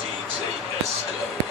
DJ Esco.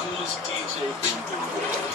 Coolest DJ in the world.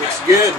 Looks good.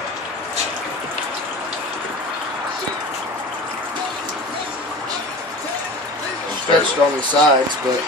Stretched on the sides, but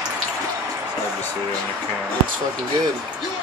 Hard to see on the camera. looks fucking good.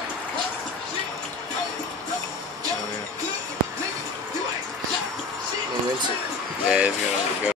It's yeah. he's gonna go.